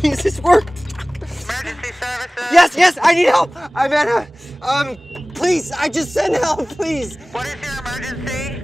Please, this worked. Emergency services. Yes, yes, I need help. I'm at a, um, please, I just send help, please. What is your emergency?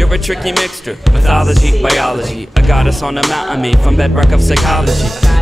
You're a tricky mixture. Mythology, biology. A goddess on a mountain, me from bedrock of psychology.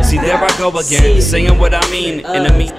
See, there I go again, saying what I mean in a meet.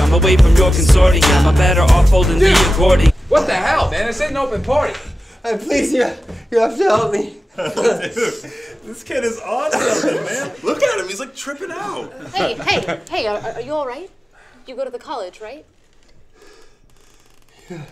I'm away from your consortium. I'm better off holding the accordion. What the hell, man? This ain't an open party. Uh, please, you, you have to help me. This kid is on something, man. Look at him. He's like tripping out. Hey, hey, hey, are, are you all right? You go to the college, right? Yeah.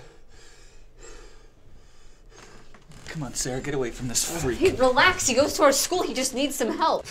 Come on, Sarah, get away from this freak. Hey, relax. He goes to our school. He just needs some help.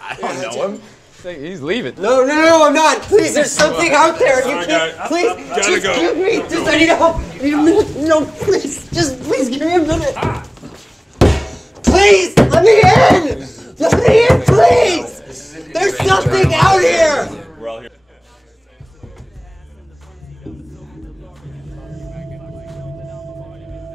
I don't know him. He's leaving. No, no, no, I'm not. Please, there's something out there. You can't. Please, I- I gotta just go. give me. Just, I need help. I need a minute. No, please, just please give me a minute. Ah. Please, let me in. Let me in, please. There's something out here.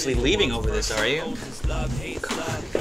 Seriously leaving over this, are you?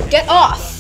Get off!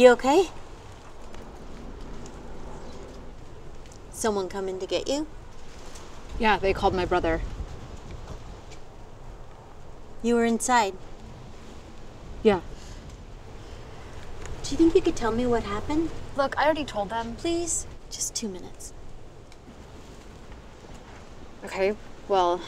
You okay? Someone coming to get you? Yeah, they called my brother. You were inside. Yeah. Do you think you could tell me what happened? Look, I already told them. Please? Just two minutes. Okay, well,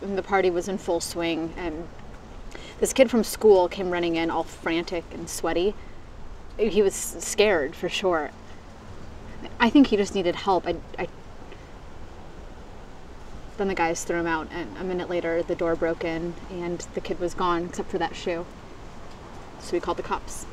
the party was in full swing, and this kid from school came running in all frantic and sweaty. He was scared for sure. I think he just needed help. I, I then the guys threw him out, and a minute later, the door broke in, and the kid was gone except for that shoe. So we called the cops.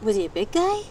Was he a big guy?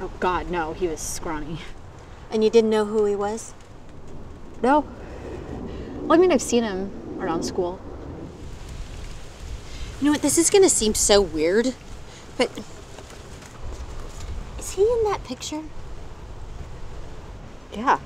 Oh, God, no, he was scrawny. And you didn't know who he was? No. Well, I mean, I've seen him around school. You know what? This is going to seem so weird, but. Is he in that picture? Yeah.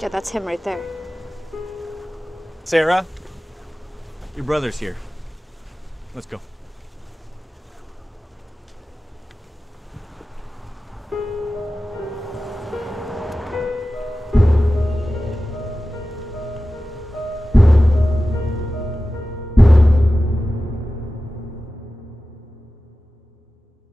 Yeah, that's him right there. Sarah, Your brother's here. Let's go.